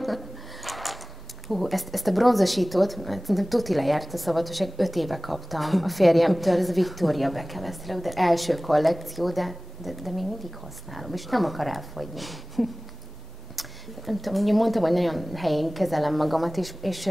Hú, ezt, ezt a bronzosítót, szerintem tuti lejárt a szavatosság, öt éve kaptam a férjemtől, ez a Victoria Beckham de első kollekció, de, de, de még mindig használom, és nem akar elfogyni. Nem tudom, mondtam, hogy nagyon helyén kezelem magamat, és, és,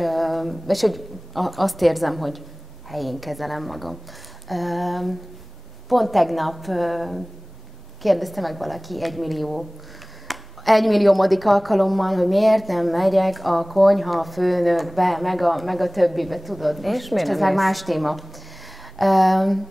és hogy azt érzem, hogy helyén kezelem magam. Pont tegnap kérdezte meg valaki egy millió egymilliómodik alkalommal, hogy miért nem megyek a konyha főnökbe, meg a, meg a többibe, tudod? És most, miért most ez már más téma. Um,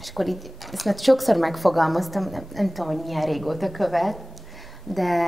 és akkor így, ezt már sokszor megfogalmaztam, nem, nem tudom, hogy milyen régóta követ, de,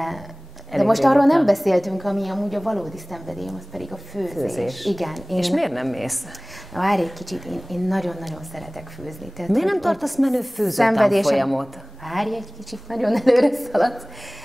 de most arról nem beszéltünk, ami amúgy a valódi szenvedélyem, az pedig a főzés. főzés. Igen. Én, és miért nem mész? Na, várj egy kicsit, én, én nagyon-nagyon szeretek főzni. Tehát, miért nem tartasz menő főző folyamot? Várj egy kicsit, nagyon előre szaladsz.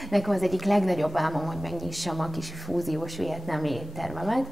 Nekem az egyik legnagyobb álmom, hogy megnyissam a kis fúziós vietnámi éttermemet.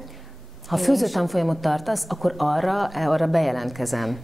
Ha főzőtanfolyamot tartasz, akkor arra, arra bejelentkezem.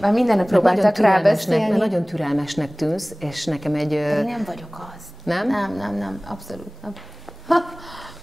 Már mindenre próbáltak rá beszélni. Mert nagyon türelmesnek tűnsz, és nekem egy... Én nem vagyok az. Nem? Nem, nem, nem, abszolút nem.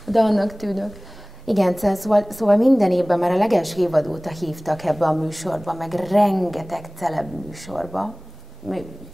De annak tűnök. Igen, szóval, szóval minden évben már a leges évad óta hívtak ebbe a műsorba, meg rengeteg celeb műsorba.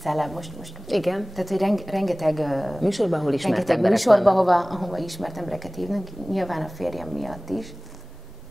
Celeb most, most. Igen. Tehát, hogy reng, rengeteg... Műsorban, ahol ismert rengeteg műsorban, ahova, ahova ismert embereket hívnak, nyilván a férjem miatt is.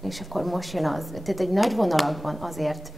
És akkor most jön az. Tehát egy nagy vonalakban azért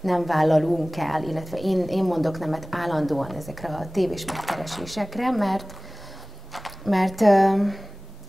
nem vállalunk el, illetve én, én mondok nemet állandóan ezekre a tévés megkeresésekre, mert, mert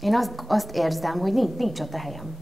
én azt, azt érzem, hogy nincs, nincs ott a helyem.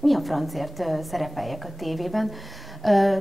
Mi a francért szerepeljek a tévében?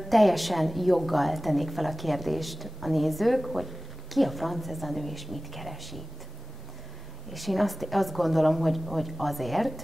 Teljesen joggal tennék fel a kérdést a nézők, hogy ki a franc ez a nő, és mit keres itt. És én azt, azt gondolom, hogy, hogy azért,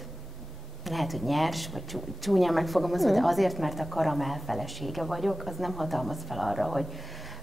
lehet, hogy nyers, vagy csúnyán megfogalmazva, mm. de azért, mert a karamell felesége vagyok, az nem hatalmaz fel arra, hogy,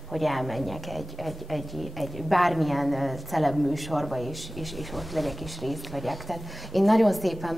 hogy elmenjek egy, egy, egy, egy bármilyen celeb műsorba, és, és, és ott legyek és részt vegyek. Tehát én nagyon szépen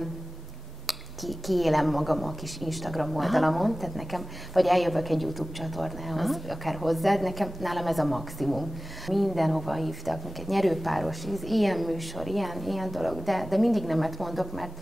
ki, kiélem magam a kis Instagram oldalamon, Aha. tehát nekem, vagy eljövök egy YouTube csatornához, Aha. akár hozzád, nekem, nálam ez a maximum. Mindenhova hívtak minket, nyerőpáros, ez ilyen műsor, ilyen, ilyen dolog, de, de mindig nemet mondok, mert,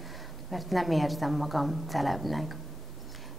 mert nem érzem magam celebnek,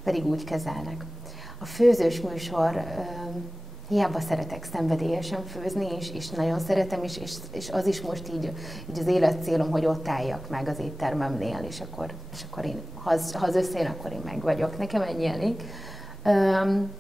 pedig úgy kezelnek. A főzős műsor, hiába szeretek szenvedélyesen főzni, és, és nagyon szeretem, és, és, és az is most így, így az életcélom, hogy ott álljak meg az éttermemnél, és akkor, és akkor én, ha az, ha az összejön, akkor én meg vagyok. Nekem ennyi elég. Um,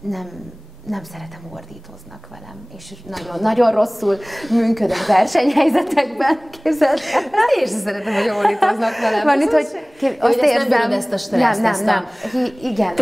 nem, nem szeretem, ordítoznak velem, és nagyon, nagyon rosszul működök versenyhelyzetekben, képzeld Én is szeretem, hogy ordítoznak velem. Van itt, hogy azt érzem, ezt a nem, nem, nem. Igen,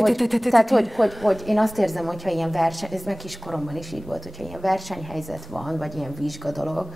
tehát, hogy, hogy, hogy én azt érzem, hogyha ilyen verseny, ez meg kiskoromban is így volt, hogyha ilyen versenyhelyzet van, vagy ilyen vizsga dolog,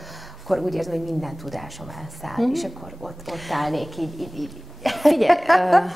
akkor úgy érzem, hogy minden tudásom elszáll, mm-hmm. és akkor ott, ott állnék így, így, így. Figyelj.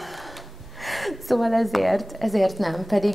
Szóval ezért, ezért nem, pedig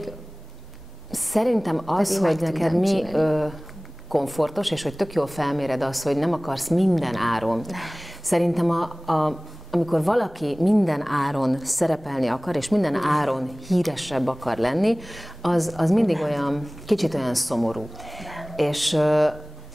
Szerintem az, hogy neked mi ö, komfortos, és hogy tök jól felméred az, hogy nem akarsz minden áron. Szerintem a, a, amikor valaki minden áron szerepelni akar, és minden áron híresebb akar lenni, az, az mindig olyan, kicsit olyan szomorú. És,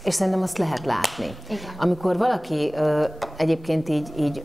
és szerintem azt lehet látni. Igen. Amikor valaki egyébként így, így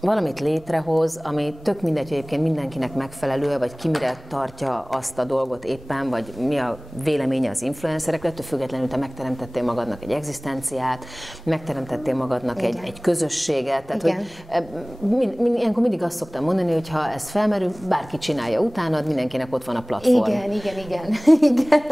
valamit létrehoz, ami tök mindegy, egyébként mindenkinek megfelelő, vagy ki mire tartja azt a dolgot éppen, vagy mi a véleménye az influencerekről, ettől függetlenül te megteremtettél magadnak egy egzisztenciát, megteremtettél magadnak egy, egy közösséget. Tehát, Igen. hogy e, mind, mind, ilyenkor mindig azt szoktam mondani, hogy ha ez felmerül, bárki csinálja utánad, mindenkinek ott van a platform. Igen, igen, igen. igen.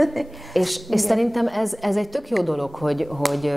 És, és igen. szerintem ez, ez egy tök jó dolog, hogy, hogy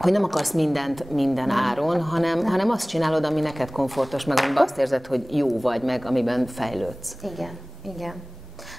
hogy nem akarsz mindent minden nem. áron, hanem, nem. hanem azt csinálod, ami neked komfortos, meg amiben azt érzed, hogy jó vagy, meg amiben fejlődsz. Igen, igen.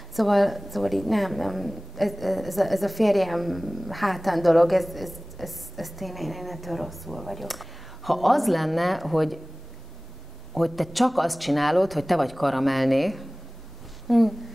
Szóval, szóval így nem, nem. Ez, ez, a, ez a férjem hátán dolog, ez, ez, ez, ez én, én, én ettől rosszul vagyok. Ha az lenne, hogy, hogy te csak azt csinálod, hogy te vagy karamelné, hmm.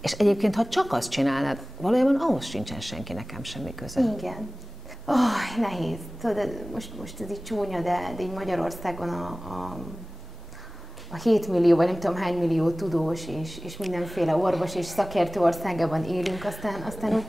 És egyébként, ha csak azt csinálnád, valójában ahhoz sincsen senki nekem semmi köze. Igen. Oh, nehéz. Tudod, most, most ez így csúnya, de, de így Magyarországon a, a a 7 millió, vagy nem tudom hány millió tudós, és, és mindenféle orvos és szakértő országában élünk, aztán, aztán úgy,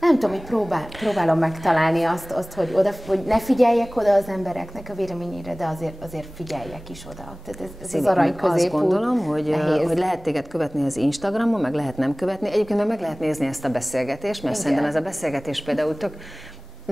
nem tudom, hogy próbál, próbálom megtalálni azt, azt hogy, oda, hogy ne figyeljek oda az embereknek a véleményére, de azért, azért figyeljek is oda. Tehát ez, ez az arany Azt gondolom, hogy, hogy lehet téged követni az Instagramon, meg lehet nem követni. Egyébként meg, meg lehet nézni ezt a beszélgetést, mert Igen. szerintem ez a beszélgetés például tök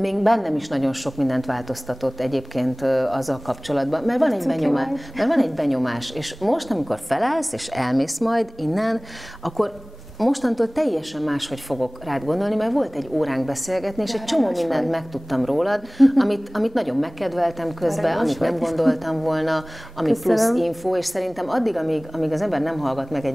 még bennem is nagyon sok mindent változtatott egyébként azzal kapcsolatban, mert van, egy benyomás, mert van egy benyomás, és most, amikor felállsz és elmész majd innen, akkor mostantól teljesen máshogy fogok rád gondolni, mert volt egy óránk beszélgetni, és De egy csomó mindent vagy. megtudtam rólad, amit, amit nagyon megkedveltem közben, amit nem gondoltam volna, ami Köszönöm. plusz info, és szerintem addig, amíg, amíg az ember nem hallgat meg egy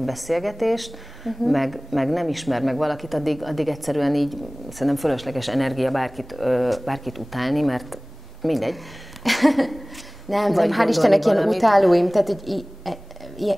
beszélgetést, uh-huh. meg, meg nem ismer meg valakit, addig, addig egyszerűen így szerintem fölösleges energia bárkit, bárkit utálni, mert mindegy. nem, nem, hál' Istennek ilyen utálóim, tehát hogy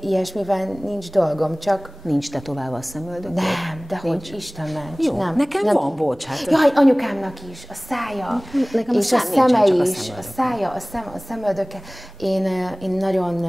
ilyesmivel nincs dolgom, csak... Nincs tetoválva a szemöldök? Nem, de nincs. hogy Isten ments. Jó, nem, nekem nem. van, bocs. Hát... Jaj, anyukámnak is, a szája, nekem és a, a szeme is, a, a szája, a, szem, a szemöldöke. Én, én nagyon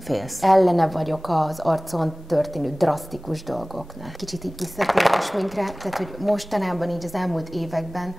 Félsz. ellene vagyok az arcon történő drasztikus dolgoknak. Kicsit így visszatérve a sminkre, tehát hogy mostanában így az elmúlt években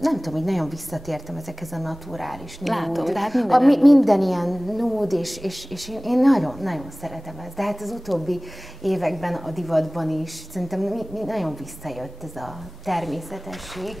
nem tudom, hogy nagyon visszatértem ezekhez a naturális Látom, de hát minden, a, mi, minden ilyen nude, és, és, és én nagyon, nagyon szeretem ezt. De hát az utóbbi években a divatban is szerintem mi, mi nagyon visszajött ez a természetesség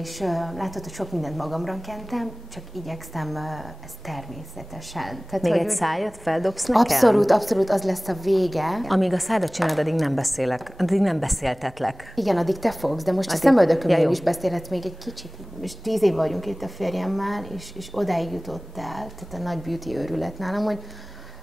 és látod, hogy sok mindent magamra kentem, csak igyekszem ezt természetesen. Tehát, Még egy úgy, szájat feldobsz nekem? Abszolút, abszolút, az lesz a vége. Amíg a szádat csinálod, addig nem beszélek, addig nem beszéltetlek. Igen, addig te fogsz, de most addig, a szemöldökömön ja, is beszélhetsz még egy kicsit. És tíz év vagyunk itt a férjemmel, és, és odáig jutott el, tehát a nagy beauty őrület nálam, hogy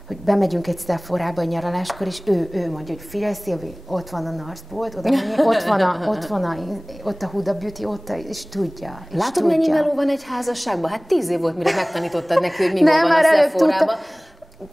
hogy bemegyünk egy Sephora-ba nyaraláskor, és ő, ő mondja, hogy figyelj, Szilvi, ott van a oda menjél, ott van a, ott van a, ott a Huda Beauty, ott a, és tudja. És Látod, tudja. mennyi meló van egy házasságban? Hát tíz év volt, mire megtanítottad neki, hogy mi Nem, van a Sephora-ba.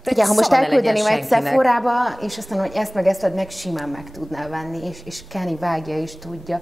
Igen, ha most elküldeném egy Sephora-ba, és azt mondom, hogy ezt meg ezt ad meg, simán meg tudná venni, és, és Kenny vágja is tudja.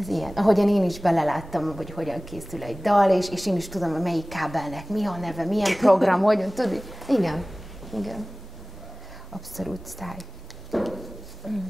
Ez ilyen. Ahogyan én is beleláttam, hogy hogyan készül egy dal, és, és én is tudom, hogy melyik kábelnek mi a neve, milyen program, hogyan, tudod? Igen. Igen. Abszolút száj. Mm.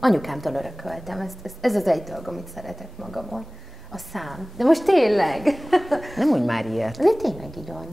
Anyukámtól örököltem, ez, ez, ez az egy dolog, amit szeretek magamon. A szám. De most tényleg. Nem úgy már ilyet. De tényleg így van.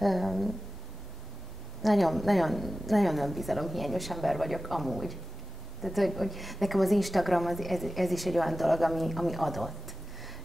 Öm, nagyon, nagyon, nagyon önbizalomhiányos ember vagyok amúgy. Tehát, hogy, hogy nekem az Instagram az, ez, ez is egy olyan dolog, ami, ami adott.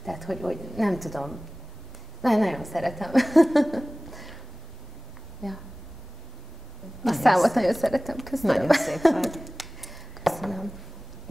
Tehát, hogy, hogy nem tudom, nagyon, nagyon szeretem. Ja. A számot szép. nagyon szeretem, köszönöm. Nagyon szép vagy. Köszönöm.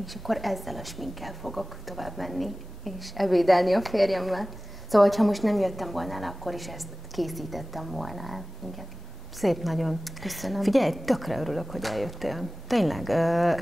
És akkor ezzel a sminkkel fogok tovább menni, és ebédelni a férjemmel. Szóval, ha most nem jöttem volna el, akkor is ezt készítettem volna el. Igen. Szép nagyon. Köszönöm. Figyelj, tökre örülök, hogy eljöttél. Tényleg,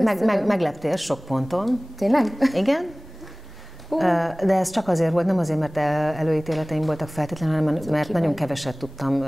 meg, meg, megleptél sok ponton. Tényleg? Igen. Uh. De ez csak azért volt, nem azért, mert előítéleteim voltak feltétlenül, hanem mert mert nagyon keveset tudtam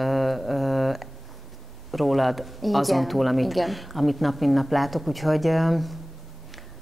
rólad igen, azon túl, amit, igen. amit nap mint nap látok, úgyhogy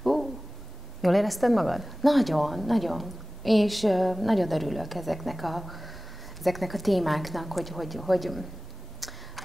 uh. jól érezted magad? Nagyon, nagyon. És uh, nagyon örülök ezeknek a, ezeknek a témáknak, hogy, hogy, hogy,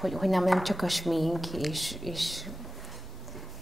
hogy, hogy nem, nem csak a smink és, és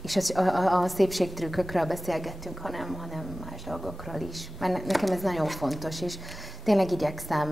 és a, a, a szépségtrükkökről beszélgettünk, hanem, hanem más dolgokról is. Mert nekem ez nagyon fontos, és tényleg igyekszem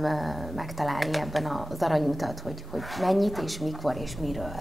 megtalálni ebben az aranyutat, hogy, hogy mennyit és mikor és miről.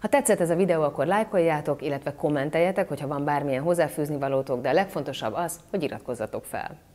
Ha tetszett ez a videó, akkor lájkoljátok, illetve kommenteljetek, hogyha van bármilyen hozzáfűzni valótok, de a legfontosabb az, hogy iratkozzatok fel.